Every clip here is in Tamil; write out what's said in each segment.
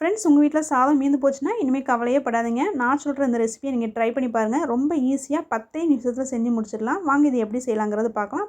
ஃப்ரெண்ட்ஸ் உங்கள் வீட்டில் சாதம் மீந்து போச்சுன்னா இனிமேல் கவலையே படாதீங்க. நான் சொல்கிற இந்த ரெசிபியை நீங்கள் ட்ரை பண்ணி பாருங்கள் ரொம்ப ஈஸியாக பத்தே நிமிஷத்தில் செஞ்சு முடிச்சிடலாம். வாங்க இது எப்படி செய்யலாங்கிறது பார்க்கலாம்.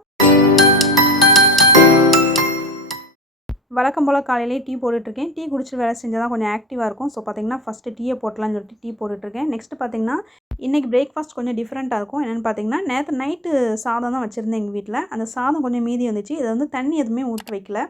வழக்கம் போல் காலையிலேயே டீ போட்டுட்ருக்கேன். டீ குடிச்சிட்டு வேலை செஞ்சால் தான் கொஞ்சம் ஆக்டிவாக இருக்கும். ஸோ பார்த்தீங்கன்னா ஃபஸ்ட்டு டீயை போட்டலாம்னு சொல்லிட்டு டீ போட்டுட்ருக்கேன். நெக்ஸ்ட் பார்த்தீங்கன்னா இன்றைக்கி பிரேக்ஃபாஸ்ட் கொஞ்சம் டிஃப்ரெண்ட்டாக இருக்கும். என்னென்னு பார்த்தீங்கன்னா நேற்று நைட்டு சாதம் தான் வச்சுருந்தேன் எங்கள் வீட்டில் அந்த சாதம் கொஞ்சம் மீதி வந்துச்சு இதை வந்து தண்ணி எதுவுமே ஊற்றி வைக்கல.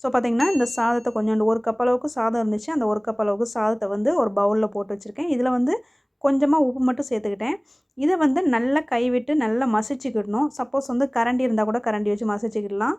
ஸோ பார்த்தீங்கன்னா இந்த சாதத்தை கொஞ்சோண்டு ஒரு கப் அளவுக்கு சாதம் இருந்துச்சு. அந்த ஒரு கப் அளவுக்கு சாதத்தை வந்து ஒரு பவுலில் போட்டு வச்சுருக்கேன். இதில் வந்து கொஞ்சமாக உப்பு மட்டும் சேர்த்துக்கிட்டேன். இதை வந்து நல்லா கைவிட்டு நல்லா மசிச்சுக்கிடணும். சப்போஸ் வந்து கரண்டி இருந்தால் கூட கரண்டி வச்சு மசிச்சுக்கிடலாம்.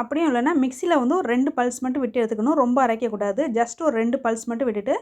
அப்படியும் இல்லைன்னா மிக்சியில் வந்து ஒரு ரெண்டு பல்ஸ் மட்டும் விட்டு எடுத்துக்கணும். ரொம்ப அரைக்கக்கூடாது. ஜஸ்ட் ஒரு ரெண்டு பல்ஸ் மட்டும் விட்டுட்டு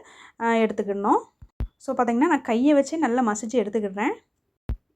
எடுத்துக்கிடணும். ஸோ பார்த்திங்கன்னா நான் கையை வச்சு நல்லா மசிச்சு எடுத்துக்கிடுறேன்.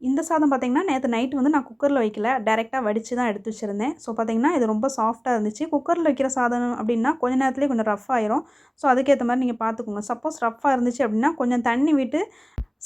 இந்த சாதம் பார்த்திங்கன்னா நேற்று நைட்டு வந்து நான் குக்கரில் வைக்கல. டேரெக்டாக வடித்து தான் எடுத்து வச்சுருந்தேன். ஸோ பார்த்திங்கன்னா இது ரொம்ப சாஃப்ட்டாக இருந்துச்சு. குக்கரில் வைக்கிற சாதம் அப்படின்னா கொஞ்ச நேரத்துலேயே கொஞ்சம் ரஃப் ஆயிரும். ஸோ அதுக்கேற்ற மாதிரி நீங்கள் பார்த்துக்கோங்க சப்போஸ் ரஃப்பாக இருந்துச்சு அப்படின்னா கொஞ்சம் தண்ணி விட்டு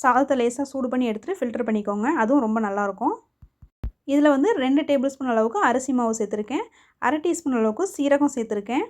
சாதத்தை லேசாக சூடு பண்ணி எடுத்துகிட்டு ஃபில்டர் பண்ணிக்கோங்க. அதுவும் ரொம்ப நல்லாயிருக்கும். இதில் வந்து ரெண்டு டேபிள் ஸ்பூன் அளவுக்கு அரிசி மாவு சேர்த்துருக்கேன். அரை டீஸ்பூன் அளவுக்கு சீரகம் சேர்த்துருக்கேன்.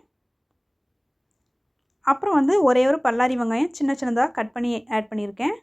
அப்புறம் வந்து ஒரே ஒரு பல்லாரி வெங்காயம் சின்ன சின்னதாக கட் பண்ணி ஆட் பண்ணியிருக்கேன்.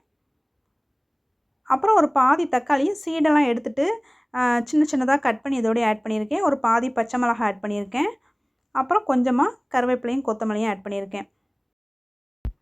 அப்புறம் ஒரு பாதி தக்காளி சீடெல்லாம் எடுத்துகிட்டு சின்ன சின்னதாக கட் பண்ணி இதோடய ஆட் பண்ணியிருக்கேன். ஒரு பாதி பச்சை மிளகா ஆட் பண்ணியிருக்கேன். அப்புறம் கொஞ்சமாக கருவேப்பிலையும் கொத்தமல்லியும் ஆட் பண்ணியிருக்கேன்.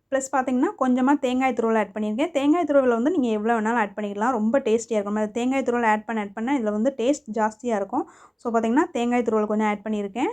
ப்ளஸ் பார்த்திங்கன்னா கொஞ்சமாக தேங்காய் துருவல் ஆட் பண்ணியிருக்கேன். தேங்காய் துருவல் வந்து நீங்கள் எவ்வளோ வேணாலும் ஆட் பண்ணிக்கலாம். ரொம்ப டேஸ்டியாக இருக்கும். அது தேங்காய் துருவல் ஆட் பண்ண ஆட் பண்ண இதில் வந்து டேஸ்ட் ஜாஸ்தியாக இருக்கும். ஸோ பார்த்திங்கன்னா தேங்காய் துருவல் கொஞ்சம் ஆட் பண்ணியிருக்கேன்.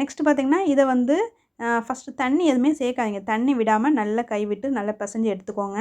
நெக்ஸ்ட்டு பார்த்திங்கன்னா இதை வந்து ஃபஸ்ட்டு தண்ணி எதுவுமே சேர்க்காதீங்க. தண்ணி விடாமல் நல்லா கைவிட்டு நல்லா பிசைஞ்சு எடுத்துக்கோங்க.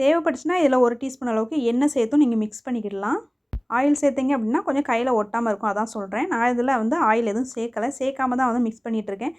தேவைப்பட்டுச்சுன்னா இதில் ஒரு டீஸ்பூன் அளவுக்கு எண்ணெய் சேர்த்தும் நீங்கள் மிக்ஸ் பண்ணிக்கிடலாம். ஆயில் சேர்த்திங்க அப்படின்னா கொஞ்சம் கையில் ஒட்டாமல் இருக்கும். அதான் சொல்கிறேன் நான் இதில் வந்து ஆயில் எதுவும் சேர்க்கலை. சேர்க்காம தான் வந்து மிக்ஸ் பண்ணிகிட்ருக்கேன்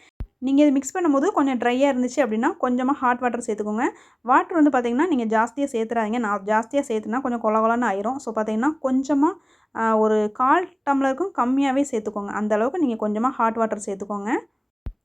நீங்கள் இது மிக்ஸ் பண்ணும்போது கொஞ்சம் ட்ரையாக இருந்துச்சு அப்படின்னா கொஞ்சமாக ஹாட் வாட்டர் சேர்த்துக்கோங்க. வாட்டர் வந்து பார்த்திங்கன்னா நீங்கள் ஜாஸ்தியாக சேர்த்துறாதீங்க. நான் ஜாஸ்தியாக சேர்த்துனா கொஞ்சம் கொல கொலன்னு ஆயிரும். ஸோ பார்த்திங்கன்னா கொஞ்சமாக ஒரு கால் டம்ளருக்கும் கம்மியாகவே சேர்த்துக்கோங்க. அந்தளவுக்கு நீங்கள் கொஞ்சமாக ஹாட் வாட்டர் சேர்த்துக்கோங்க.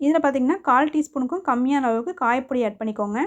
இதில் பார்த்திங்கன்னா கால் டீஸ்பூனுக்கும் கம்மியான அளவுக்கு காயப்பொடி ஆட் பண்ணிக்கோங்க.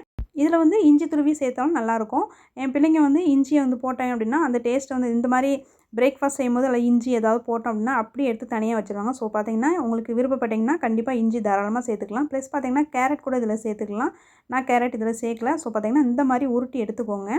இதில் வந்து இஞ்சி துருவி சேர்த்தாலும் நல்லாயிருக்கும். என் பிள்ளைங்க வந்து இஞ்சியை வந்து போட்டாங்க அப்படின்னா அந்த டேஸ்ட் வந்து இந்த மாதிரி பிரேக்ஃபாஸ்ட் செய்யும்போது அதில் இஞ்சி ஏதாவது போட்டோம் அப்படின்னா அப்படியே எடுத்து தனியாக வச்சுருவாங்க. ஸோ பார்த்தீங்கன்னா உங்களுக்கு விருப்பப்பட்டிங்கன்னா கண்டிப்பாக இஞ்சி தாராளமாக சேர்த்துக்கலாம். ப்ளஸ் பார்த்தீங்கன்னா கேரட் கூட இதில் சேர்த்துக்கலாம். நான் கேரட் இதில் சேர்க்கல. ஸோ பார்த்தீங்கன்னா இந்த மாதிரி உருட்டி எடுத்துக்கோங்க.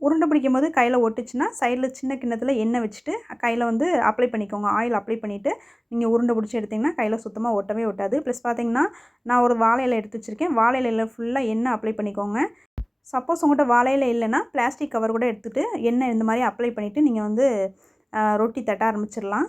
உருண்டை பிடிக்கும் போது கையில் ஒட்டுச்சுன்னா சைடில் சின்ன கிண்ணத்தில் எண்ணெய் வச்சுட்டு கையில் வந்து அப்ளை பண்ணிக்கோங்க. ஆயில் அப்ளை பண்ணிவிட்டு நீங்கள் உருண்டை பிடிச்சி எடுத்திங்கன்னா கையில் சுத்தமாக ஒட்டவே ஒட்டாது. ப்ளஸ் பார்த்தீங்கன்னா நான் ஒரு வாழையில எடுத்து வச்சுருக்கேன். வாழையில ஃபுல்லாக எண்ணெய் அப்ளை பண்ணிக்கோங்க. சப்போஸ் உங்கள்கிட்ட வாழையில இல்லைன்னா பிளாஸ்டிக் கவர் கூட எடுத்துகிட்டு எண்ணெய் இந்த மாதிரி அப்ளை பண்ணிவிட்டு நீங்கள் வந்து ரொட்டி தட்ட ஆரம்பிச்சிடலாம்.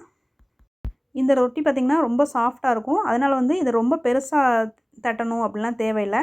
இந்த ரொட்டி பார்த்திங்கன்னா ரொம்ப சாஃப்டாக இருக்கும். அதனால் வந்து இதை ரொம்ப பெருசாக தட்டணும் அப்படிலாம் தேவையில்லை.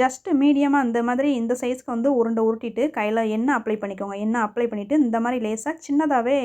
ஜஸ்ட்டு மீடியமாக இந்த மாதிரி இந்த சைஸ்க்கு வந்து உருண்டை உருட்டிட்டு கையில் எண்ணெய் அப்ளை பண்ணிக்கோங்க. எண்ணெய் அப்ளை பண்ணிவிட்டு இந்த மாதிரி லேசாக சின்னதாகவே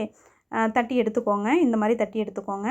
தட்டி எடுத்துக்கோங்க. இந்த மாதிரி தட்டி எடுத்துக்கோங்க.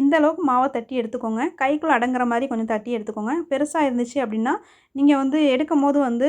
இந்த அளவுக்கு மாவை தட்டி எடுத்துக்கோங்க. கைக்குள்ளே அடங்குற மாதிரி கொஞ்சம் தட்டி எடுத்துக்கோங்க. பெருசாக இருந்துச்சு அப்படின்னா நீங்கள் வந்து எடுக்கும் போது வந்து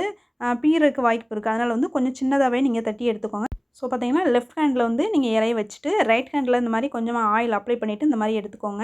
பீறதுக்கு வாய்ப்பு இருக்குது அதனால் வந்து கொஞ்சம் சின்னதாகவே நீங்கள் தட்டி எடுத்துக்கோங்க. ஸோ பார்த்தீங்கன்னா லெஃப்ட் ஹேண்டில் வந்து நீங்கள் இறைய வச்சுட்டு ரைட் ஹேண்டில் இந்த மாதிரி கொஞ்சமாக ஆயில் அப்ளை பண்ணிவிட்டு இந்த மாதிரி எடுத்துக்கோங்க.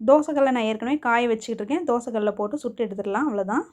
தோசைக்கல்லை நான் ஏற்கனவே காய வச்சுக்கிட்டு இருக்கேன் தோசைக்கல்லை போட்டு சுட்டு எடுத்துடலாம். அவ்வளோதான்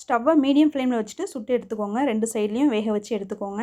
ஸ்டவ்வை மீடியம் ஃப்ளேமில் வச்சுட்டு சுட்டு எடுத்துக்கோங்க. ரெண்டு சைட்லேயும் வேக வச்சு எடுத்துக்கோங்க.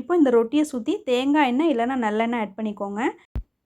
இப்போ இந்த ரொட்டியை சுற்றி தேங்காய் எண்ணெய் இல்லைன்னா நல்லெண்ணெய் ஆட் பண்ணிக்கோங்க.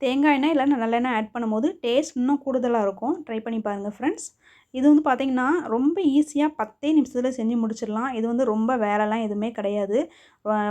தேங்காய் எண்ணெய் இல்லைன்னா நல்லெண்ணெய் ஆட் பண்ணும்போது டேஸ்ட் இன்னும் கூடுதலாக இருக்கும். ட்ரை பண்ணி பாருங்கள் ஃப்ரெண்ட்ஸ் இது வந்து பார்த்திங்கன்னா ரொம்ப ஈஸியாக பத்தே நிமிஷத்தில் செஞ்சு முடிச்சிடலாம். இது வந்து ரொம்ப வேலைலாம் எதுவுமே கிடையாது.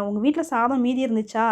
உங்கள் வீட்டில் சாதம் மீதி இருந்துச்சா?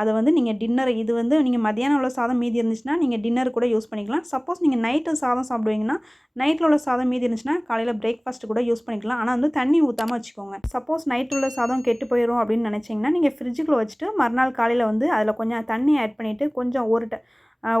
அதை வந்து நீங்கள் டின்னர் இது வந்து நீங்கள் மதியானம் உள்ள சாதம் மீதி இருந்துச்சுன்னா நீங்கள் டின்னர் கூட யூஸ் பண்ணிக்கலாம். சப்போஸ் நீங்கள் நைட்டு சாதம் சாப்பிடுவீங்கன்னா நைட்டில் உள்ள சாதம் மீதி இருந்துச்சுன்னா காலையில் பிரேக்ஃபாஸ்ட் கூட யூஸ் பண்ணிக்கலாம். ஆனால் வந்து தண்ணி ஊற்றாமல் வச்சுக்கோங்க. சப்போஸ் நைட்டில் உள்ள சாதம் கெட்டு போயிடும் அப்படின்னு நினச்சிங்கன்னா நீங்கள் ஃப்ரிட்ஜுக்குள்ளே வச்சுட்டு மறுநாள் காலையில் வந்து அதில் கொஞ்சம் தண்ணி ஆட் பண்ணிவிட்டு கொஞ்சம் ஒரு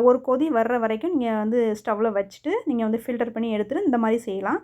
ஒரு கொதி வர்ற வரைக்கும் நீங்கள் வந்து ஸ்டவ்வில் வச்சுட்டு நீங்கள் வந்து ஃபில்டர் பண்ணி எடுத்துகிட்டு இந்த மாதிரி செய்யலாம்.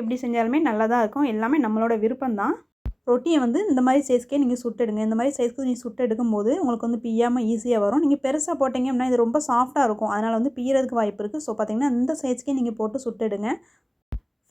எப்படி செஞ்சாலுமே நல்லா தான் இருக்கும். எல்லாமே நம்மளோட விருப்பம் தான் ரொட்டியை வந்து இந்த மாதிரி சைஸ்க்கே நீங்கள் சுட்டெடுங்க. இந்த மாதிரி சைஸ்க்கு நீங்கள் சுட்டு எடுக்கும்போது உங்களுக்கு வந்து பியாமல் ஈஸியாக வரும். நீங்கள் பெருசாக போட்டிங்க அப்படின்னா இது ரொம்ப சாஃப்ட்டாக இருக்கும். அதனால் வந்து பியறதுக்கு வாய்ப்பு இருக்குது ஸோ பார்த்திங்கன்னா இந்த சைஸ்க்கே நீங்கள் போட்டு சுட்டெடுங்க.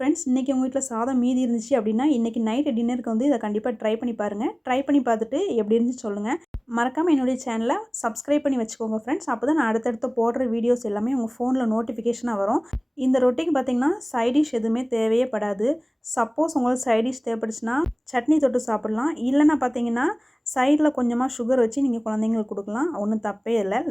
ஃப்ரெண்ட்ஸ் இன்றைக்கி உங்கள் வீட்டில் சாதம் மீதி இருந்துச்சு அப்படின்னா இன்றைக்கி நைட்டு டின்னருக்கு வந்து இதை கண்டிப்பாக ட்ரை பண்ணி பாருங்கள் ட்ரை பண்ணி பார்த்துட்டு எப்படி இருந்துச்சு சொல்லுங்கள் மறக்காமல் என்னுடைய சேனலை சப்ஸ்கிரைப் பண்ணி வச்சுக்கோங்க ஃப்ரெண்ட்ஸ். அப்போ தான் நான் அடுத்தடுத்து போடுற வீடியோஸ் எல்லாமே உங்கள் ஃபோனில் நோட்டிஃபிகேஷனாக வரும். இந்த ரொட்டிக்கு பார்த்திங்கன்னா சைடிஷ் எதுவுமே தேவையே படாது. சப்போஸ் உங்களுக்கு சைடிஷ் தேவைப்படுச்சுன்னா சட்னி தொட்டு சாப்பிட்லாம். இல்லைன்னா பார்த்தீங்கன்னா சைடில் கொஞ்சமாக சுகர் வச்சு நீங்கள் குழந்தைங்களுக்கு கொடுக்கலாம். ஒன்றும் தப்பே இல்லை.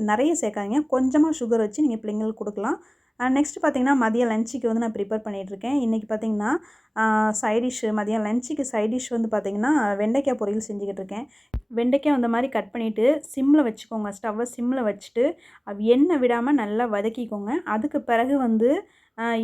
நிறைய சேர்க்காதீங்க. கொஞ்சமாக சுகர் வச்சு நீங்கள் பிள்ளைங்களுக்கு கொடுக்கலாம். நெக்ஸ்ட் பார்த்திங்கன்னா மதியம் லஞ்சுக்கு வந்து நான் ப்ரிப்பேர் பண்ணிகிட்ருக்கேன் இன்றைக்கி பார்த்திங்கன்னா சைடிஷ் மதியம் லஞ்சுக்கு சைடிஷ் வந்து பார்த்திங்கன்னா வெண்டைக்காய் பொரியல் செஞ்சுக்கிட்டு இருக்கேன் வெண்டைக்காய் அந்த மாதிரி கட் பண்ணிவிட்டு சிம்மில் வச்சுக்கோங்க. ஸ்டவ்வை சிம்மில் வச்சுட்டு அது எண்ணெய் விடாமல் நல்லா வதக்கிக்கோங்க. அதுக்கு பிறகு வந்து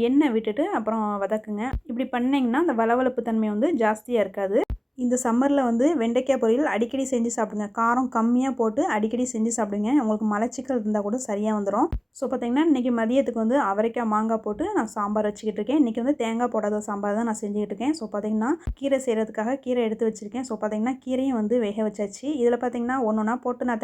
எண்ணெய் விட்டுட்டு அப்புறம் வதக்குங்க. இப்படி பண்ணிங்கன்னா அந்த வளவளப்பு தன்மை வந்து ஜாஸ்தியாக இருக்காது. இந்த சம்மரில் வந்து வெண்டைக்காய் பொரியல் அடிக்கடி செஞ்சு சாப்பிடுங்க. காரம் கம்மியாக போட்டு அடிக்கடி செஞ்சு சாப்பிடுங்க. உங்களுக்கு மலச்சிக்கல் இருந்தால் கூட சரியாக வந்துடும் ஸோ பார்த்திங்கன்னா இன்றைக்கி மதியத்துக்கு வந்து அவரைக்காய் மாங்காய் போட்டு நான் சாம்பார் வச்சுக்கிட்டு இருக்கேன். இன்றைக்கி வந்து தேங்காய் போடாத சாம்பார் தான் நான் செஞ்சுக்கிட்டு இருக்கேன். ஸோ பார்த்திங்கன்னா கீரை செய்கிறதுக்காக கீரை எடுத்து வச்சுருக்கேன். ஸோ பார்த்திங்கன்னா கீரையும் வந்து வேக வச்சாச்சு. இதில் பார்த்திங்கன்னா ஒன்று ஒன்றா போட்டு நான்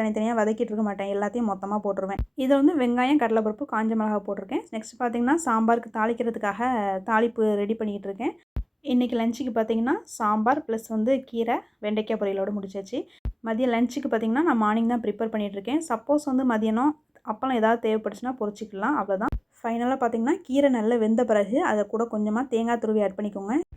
தனித்தனியாக வதக்கிட்டு இருக்க மாட்டேன். எல்லாத்தையும் மொத்தமாக போட்டுருவேன். இதில் வந்து வெங்காயம் கடலைப்பருப்பு காஞ்ச மிளகா போட்டிருக்கேன். நெக்ஸ்ட் பார்த்திங்கன்னா சாம்பாருக்கு தாளிக்கிறதுக்காக தாளிப்பு ரெடி பண்ணிக்கிட்டு இருக்கேன். இன்றைக்கி லஞ்சுக்கு பார்த்திங்கன்னா சாம்பார் ப்ளஸ் வந்து கீரை வெண்டைக்காய் பொரியலோடு முடிச்சாச்சு மதியம் லஞ்சுக்கு பார்த்திங்கன்னா நான் மார்னிங் தான் ப்ரிப்பேர் பண்ணிகிட்ருக்கேன் சப்போஸ் வந்து மதியானம் அப்பளம் ஏதாவது தேவைப்பட்டுச்சுன்னா பொறிச்சிக்கலாம் அவ்வளோதான் ஃபைனலாக பார்த்திங்கன்னா கீரை நல்லா வெந்த பிறகு அதை கூட கொஞ்சமாக தேங்காய் துருவி ஆட் பண்ணிக்கோங்க.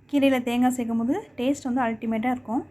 கீரையில் தேங்காய் சேர்க்கும் போது டேஸ்ட் வந்து அல்டிமேட்டாக இருக்கும்.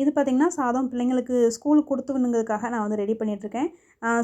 இது பார்த்திங்கன்னா சாதம் பிள்ளைங்களுக்கு ஸ்கூலுக்கு கொடுத்துக்கணுங்கிறதுக்காக நான் வந்து ரெடி பண்ணிகிட்ருக்கேன்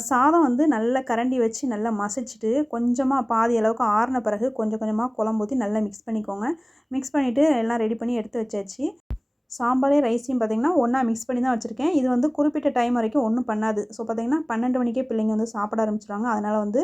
சாதம் வந்து நல்லா கரண்டி வச்சு நல்லா மசிச்சுட்டு கொஞ்சமாக பாதி அளவுக்கு ஆறின பிறகு கொஞ்சம் கொஞ்சமாக குழம்பு ஊற்றி நல்லா மிக்ஸ் பண்ணிக்கோங்க. மிக்ஸ் பண்ணிவிட்டு எல்லாம் ரெடி பண்ணி எடுத்து வச்சாச்சு. சாம்பாரே ரைஸையும் பார்த்திங்கன்னா ஒன்றா மிக்ஸ் பண்ணி தான் வச்சுருக்கேன். இது வந்து குறிப்பிட்ட டைம் வரைக்கும் ஒன்றும் பண்ணாது. ஸோ பார்த்திங்கன்னா பன்னெண்டு மணிக்கே பிள்ளைங்க வந்து சாப்பிட ஆரம்பிச்சிடுவாங்க அதனால் வந்து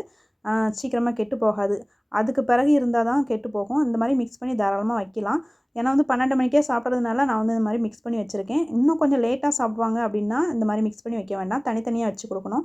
சீக்கிரமாக கெட்டு போகாது. அதுக்கு பிறகு இருந்தால் தான் கெட்டு போகும். இந்த மாதிரி மிக்ஸ் பண்ணி தாராளமாக வைக்கலாம். ஏன்னா வந்து பன்னெண்டு மணிக்கே சாப்பிட்றதுனால நான் வந்து இந்த மாதிரி மிக்ஸ் பண்ணி வச்சுருக்கேன். இன்னும் கொஞ்சம் லேட்டாக சாப்பிடுவாங்க அப்படின்னா இந்த மாதிரி மிக்ஸ் பண்ணி வைக்க வேண்டாம். தனித்தனியாக வச்சு கொடுக்கணும்.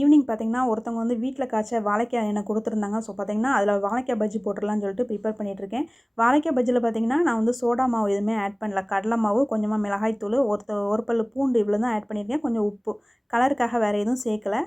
ஈவினிங் பார்த்திங்கன்னா ஒருத்தவங்க வந்து வீட்டில் காய்ச்ச வாழைக்காய் எனக்கு கொடுத்துருந்தாங்க. ஸோ பார்த்திங்கன்னா அதில் வாழைக்காய் பஜ்ஜி போட்டுடலாம்னு சொல்லிட்டு ப்ரிப்பேர் பண்ணிகிட்ருக்கேன் வாழைக்காய் பஜ்ஜியில் பார்த்திங்கன்னா நான் வந்து சோடா மாவு எதுவுமே ஆட் பண்ணல. கடலை மாவு கொஞ்சமாக மிளகாய் தூள் ஒருத்த ஒரு பல் பூண்டு இவ்வளோ தான் ஆட் பண்ணியிருக்கேன். கொஞ்சம் உப்பு. கலருக்காக வேறு எதுவும் சேர்க்கலை.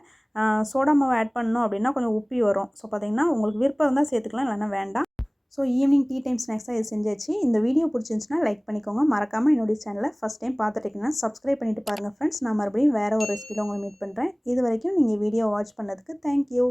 சோடா மாவு ஆட் பண்ணணும் அப்படின்னா கொஞ்சம் உப்பி வரும். ஸோ பார்த்திங்கன்னா உங்களுக்கு விருப்பம் இருந்தால் சேர்த்துக்கலாம் இல்லைன்னா வேண்டாம். ஸோ ஈவினிங் டீ டைம் ஸ்நாக்ஸாக இது செஞ்சாச்சு. இந்த வீடியோ பிடிச்சிருந்துச்சுன்னா லைக் பண்ணிக்கோங்க. மறக்காமல் என்னுடைய சேனலை ஃபஸ்ட் டைம் பார்த்துட்டிங்கன்னா சப்ஸ்கிரைப் பண்ணிவிட்டு பாருங்கள் ஃப்ரெண்ட்ஸ் நான் மறுபடியும் வேறு ஒரு ரெசிபியில் உங்களை மீட் பண்ணுறேன் இது வரைக்கும் நீங்கள் வீடியோ வாட்ச் பண்ணதுக்கு தேங்க்யூ